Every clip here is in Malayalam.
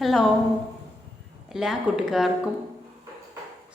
ഹലോ എല്ലാ കൂട്ടുകാർക്കും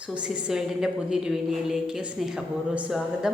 സൂസിസ് വേൾഡിന്റെ പുതിയൊരു വീഡിയോയിലേക്ക് സ്നേഹപൂർവം സ്വാഗതം.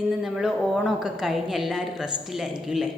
ഇന്ന് നമ്മൾ ഓണമൊക്കെ കഴിഞ്ഞ് എല്ലാവരും റെസ്റ്റിലായിരിക്കും അല്ലേ?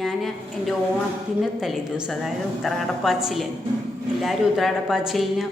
ഞാൻ എന്റെ ഓണത്തിന് തലേദിവസം അതായത് ഉത്രാടപ്പാച്ചിൽ എല്ലാവരും ഉത്രാടപ്പാച്ചിലിന്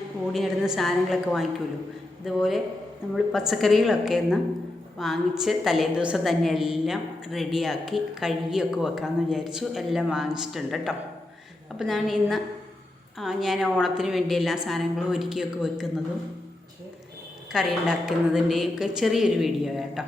നടന്ന സാധനങ്ങളൊക്കെ വാങ്ങിക്കുമല്ലോ. അതുപോലെ നമ്മൾ പച്ചക്കറികളൊക്കെ ഒന്ന് വാങ്ങിച്ച് തലേദിവസം തന്നെ എല്ലാം റെഡിയാക്കി കഴുകിയൊക്കെ വെക്കാമെന്ന് വിചാരിച്ചു. എല്ലാം വാങ്ങിച്ചിട്ടുണ്ട് കേട്ടോ. അപ്പോൾ ഞാൻ ഇന്ന് ഞാൻ ഓണത്തിന് വേണ്ടി എല്ലാ സാധനങ്ങളും ഒരുക്കിയൊക്കെ വെക്കുന്നതും കറി ഉണ്ടാക്കുന്നതിന്റെയൊക്കെ ചെറിയൊരു വീഡിയോ കേട്ടോ.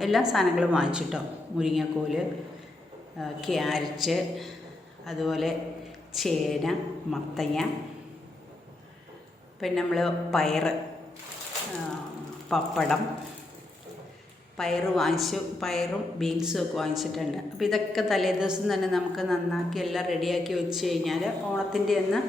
എല്ലാ സാധനങ്ങളും വാങ്ങിച്ചിട്ടോ. മുരിങ്ങക്കോൽ ആ, ക്യാരറ്റ് അതുപോലെ ചേന മത്തങ്ങ പിന്നെ നമ്മൾ പയറ് പപ്പടം പയറ് വാങ്ങിച്ചു പയറും ബീൻസും ഒക്കെ വാങ്ങിച്ചിട്ടുണ്ട്. അപ്പോൾ ഇതൊക്കെ തലേദിവസം തന്നെ നമുക്ക് നന്നാക്കി എല്ലാം റെഡിയാക്കി വെച്ച് കഴിഞ്ഞാൽ ഓണത്തിന്റെ അന്ന്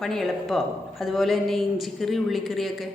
പണി എളുപ്പമാവും. അതുപോലെ തന്നെ ഇഞ്ചിക്കറി ഉള്ളിക്കറിയൊക്കെ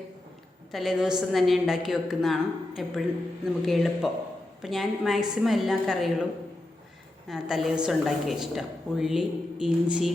തലേദിവസം തന്നെ ഉണ്ടാക്കി വെക്കുന്നതാണ് എപ്പോഴും നമുക്ക് എളുപ്പം. അപ്പോൾ ഞാൻ മാക്സിമം എല്ലാ കറികളും തലേ തലേദിവസം ഉണ്ടാക്കി വെച്ചിട്ടാണ് ഉള്ളി ഇഞ്ചി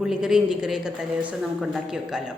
ഉള്ളിക്കറി ഇഞ്ചിക്കറിയൊക്കെ തലേദിവസം നമുക്ക് ഉണ്ടാക്കി വെക്കാമല്ലോ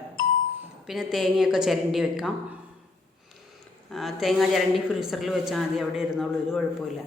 പിന്നെ തേങ്ങയൊക്കെ ചിരണ്ടി വെക്കാം. തേങ്ങ ചിരണ്ടി ഫ്രീസറിൽ വെച്ചാൽ മതി. അവിടെ ഇരുന്നോളൂ ഒരു കുഴപ്പമില്ല.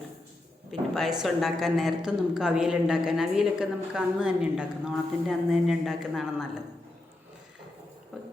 പിന്നെ പായസം ഉണ്ടാക്കാൻ നേരത്തും നമുക്ക് അവിയൽ ഉണ്ടാക്കാൻ. അവിയലൊക്കെ നമുക്ക് അന്ന് തന്നെ ഉണ്ടാക്കുന്ന ഓണത്തിന്റെ അന്ന് തന്നെ ഉണ്ടാക്കുന്നതാണ് നല്ലത്.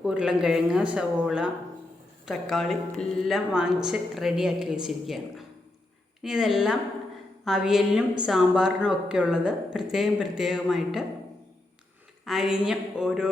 ഉരുളൻകിഴങ്ങ് സവോള തക്കാളി എല്ലാം വാങ്ങിച്ച് റെഡിയാക്കി വെച്ചിരിക്കുകയാണ്. ഇനി ഇതെല്ലാം അവിയലിനും സാമ്പാറിനും ഒക്കെ ഉള്ളത് പ്രത്യേകം പ്രത്യേകമായിട്ട് അരിഞ്ഞ് ഓരോ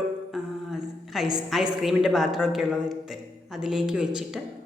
ഐസ് ഐസ്ക്രീമിന്റെ പാത്രമൊക്കെ ഉള്ളത് അതിലേക്ക് വെച്ചിട്ട്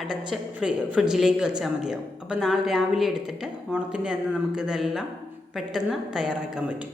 അടച്ച് ഫ്രി ഫ്രിഡ്ജിലേക്ക് വെച്ചാൽ മതിയാവും. അപ്പോൾ നാളെ രാവിലെ എടുത്തിട്ട് ഓണത്തിന്റെ അന്ന് നമുക്കിതെല്ലാം പെട്ടെന്ന് തയ്യാറാക്കാൻ പറ്റും.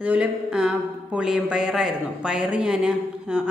അതുപോലെ പുളിയും പയറായിരുന്നു. പയർ ഞാൻ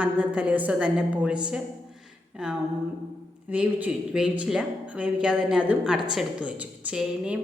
അന്ന് തലേദിവസം തന്നെ പൊളിച്ച് വേവിച്ചു വെച്ചു. വേവിച്ചില്ല. വേവിക്കാതെ തന്നെ അതും അടച്ചെടുത്ത് വെച്ചു. ചേനയും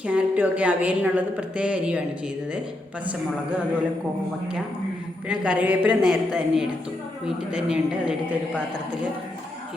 ക്യാരറ്റും ഒക്കെ അവിയലിനുള്ളത് പ്രത്യേക അരിയാണ് ചെയ്തത്. പച്ചമുളക് അതുപോലെ കോവയ്ക്ക പിന്നെ കറിവേപ്പില നേരത്തെ തന്നെ എടുത്തു. വീട്ടിൽ തന്നെയുണ്ട് അതെടുത്തൊരു പാത്രത്തിൽ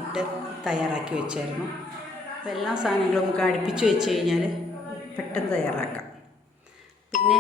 ഇട്ട് തയ്യാറാക്കി വെച്ചായിരുന്നു. അപ്പോൾ എല്ലാ സാധനങ്ങളും നമുക്ക് അടുപ്പിച്ച് വെച്ച് കഴിഞ്ഞാൽ പെട്ടെന്ന് തയ്യാറാക്കാം. പിന്നെ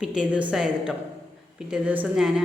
പിറ്റേ ദിവസം ആയതിട്ടോ പിറ്റേ ദിവസം ഞാൻ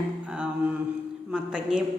മത്തങ്ങയും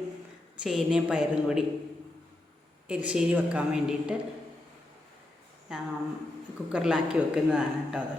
ചേനയും പയറും കൂടി എരിശ്ശേരി വെക്കാൻ വേണ്ടിയിട്ട് കുക്കറിലാക്കി വെക്കുന്നതാണ് കേട്ടോ അത്.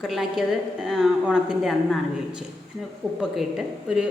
കുക്കറിലാക്കിയത് ഓണത്തിന്റെ അന്നാണ് വേവിച്ചത്. അതിന് ഉപ്പൊക്കെ ഇട്ട് ഒരു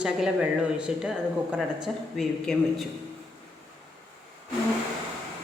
ശകല വെള്ളം ഒഴിച്ചിട്ട് അത് കുക്കറടച്ച് വേവിക്കാൻ വെച്ചു.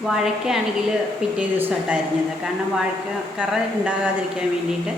വാഴയ്ക്കാണെങ്കിൽ പിറ്റേ ദിവസമായിട്ട് അരിഞ്ഞത്. കാരണം വാഴയ്ക്ക കറ ഉണ്ടാകാതിരിക്കാൻ വേണ്ടിയിട്ട്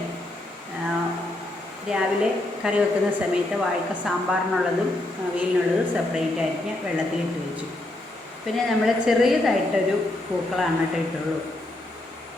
രാവിലെ കറി വെക്കുന്ന സമയത്ത് വാഴയ്ക്ക സാമ്പാറിനുള്ളതും അവിയലിനുള്ളതും സെപ്പറേറ്റ് അരിഞ്ഞ് വെള്ളത്തിലിട്ട് വെച്ചു. പിന്നെ നമ്മൾ ചെറിയതായിട്ടൊരു പൂക്കളാണ് കേട്ടോ ഇട്ടുള്ളൂ.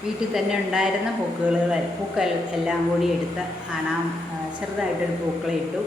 വീട്ടിൽ തന്നെ ഉണ്ടായിരുന്ന പൂക്കളുകൾ പൂക്കൾ എല്ലാം കൂടി എടുത്ത് ആ ചെറുതായിട്ടൊരു പൂക്കളെ ഇട്ടു.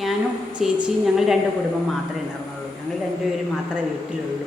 ഞാനും ചേച്ചിയും ഞങ്ങൾ രണ്ട് കുടുംബം മാത്രമേ ഉണ്ടായിരുന്നുള്ളൂ. ഞങ്ങൾ രണ്ടുപേരും മാത്രമേ വീട്ടിലുള്ളൂ.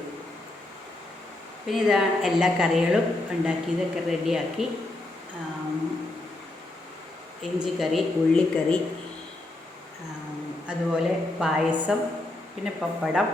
പിന്നെ ഇതാ എല്ലാ കറികളും ഉണ്ടാക്കി ഇതൊക്കെ റെഡിയാക്കി ഇഞ്ചിക്കറി ഉള്ളിക്കറി അതുപോലെ പായസം പിന്നെ പപ്പടം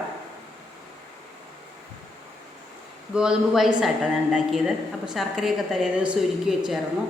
ഗോതമ്പ് പായസമായിട്ടാണ് ഉണ്ടാക്കിയത്. അപ്പോൾ ശർക്കരയൊക്കെ തലേ ദിവസം ഉരുക്കി വെച്ചായിരുന്നു.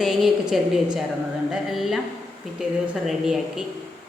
തേങ്ങയൊക്കെ ചിരണ്ടി വെച്ചായിരുന്നതുകൊണ്ട് എല്ലാം പിറ്റേ ദിവസം റെഡിയാക്കി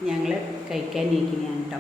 ഞങ്ങൾ കഴിക്കാനിരിക്കുന്നതാണ് കേട്ടോ.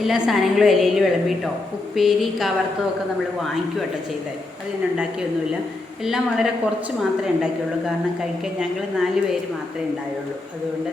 എല്ലാ സാധനങ്ങളും ഇലയിൽ വിളമ്പിട്ടോ ഉപ്പേരി കവർത്തമൊക്കെ നമ്മൾ വാങ്ങിക്കും കേട്ടോ ചെയ്താൽ. അതിനുണ്ടാക്കിയൊന്നുമില്ല എല്ലാം വളരെ കുറച്ച് മാത്രമേ ഉണ്ടാക്കിയുള്ളൂ. കാരണം കഴിക്കാൻ ഞങ്ങൾ നാല് പേര് മാത്രമേ ഉണ്ടായുള്ളൂ. അതുകൊണ്ട്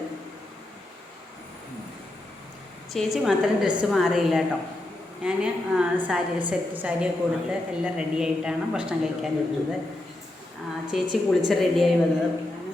ചേച്ചി മാത്രം ഡ്രസ്സ് മാറിയില്ല കേട്ടോ. ഞാൻ സാരി സെറ്റ് സാരിയൊക്കെ കൊടുത്ത് എല്ലാം റെഡിയായിട്ടാണ് ഭക്ഷണം കഴിക്കാനിരുന്നത് വരുന്നത് ചേച്ചി കുളിച്ച് റെഡിയായി വന്നത്.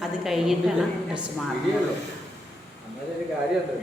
അത് കഴിഞ്ഞിട്ടാണ് ഡ്രസ്സ് മാറുന്നത്.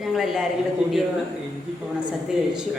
ഞങ്ങളെല്ലാവരും കൂടെ കൂടിയിരുന്ന് ഓണസദ്യ കഴിച്ചു.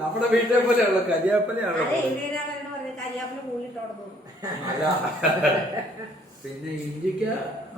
നമ്മുടെ വീട്ടിലെ പോലെയുള്ള കരിയാപ്പിലയാണോ പിന്നെ ഇഞ്ചിക്ക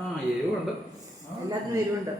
ആ എരിവുണ്ട്. എല്ലാത്തിനും എരിവുണ്ട്.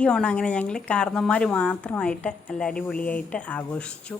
ഈ ഓണം അങ്ങനെ ഞങ്ങൾ കാർന്നന്മാർ മാത്രമായിട്ട് നല്ല അടിപൊളിയായിട്ട് ആഘോഷിച്ചു.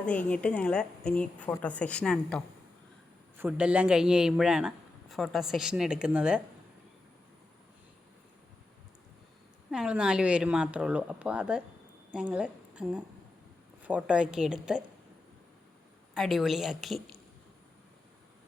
അത് കഴിഞ്ഞിട്ട് ഞങ്ങൾ ഇനി ഫോട്ടോ സെക്ഷനാണ് കേട്ടോ ഫുഡെല്ലാം കഴിഞ്ഞ് കഴിയുമ്പോഴാണ് ഫോട്ടോ സെക്ഷൻ എടുക്കുന്നത്. ഞങ്ങൾ നാല് പേര് മാത്രമേ ഉള്ളൂ. അപ്പോൾ അത് ഞങ്ങൾ അങ്ങ് ഫോട്ടോ ഒക്കെ എടുത്ത് അടിപൊളിയാക്കി.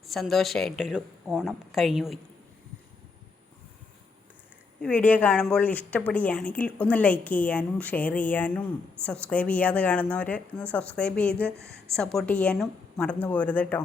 സന്തോഷമായിട്ടൊരു ഓണം കഴിഞ്ഞുപോയി. ഈ വീഡിയോ കാണുമ്പോൾ ഇഷ്ടപ്പെടുകയാണെങ്കിൽ ഒന്ന് ലൈക്ക് ചെയ്യാനും ഷെയർ ചെയ്യാനും സബ്സ്ക്രൈബ് ചെയ്യാതെ കാണുന്നവർ ഒന്ന് സബ്സ്ക്രൈബ് ചെയ്ത് സപ്പോർട്ട് ചെയ്യാനും മറന്നു പോരുത് കേട്ടോ.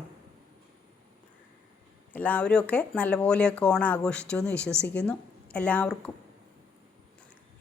എല്ലാവരും ഒക്കെ നല്ലപോലെയൊക്കെ ഓണം ആഘോഷിച്ചു എന്ന് വിശ്വസിക്കുന്നു. എല്ലാവർക്കും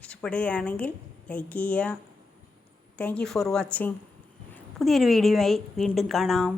ഇഷ്ടപ്പെടുകയാണെങ്കിൽ ലൈക്ക് ചെയ്യുക താങ്ക് യു ഫോർ വാച്ചിങ് പുതിയൊരു വീഡിയോയുമായി വീണ്ടും കാണാം.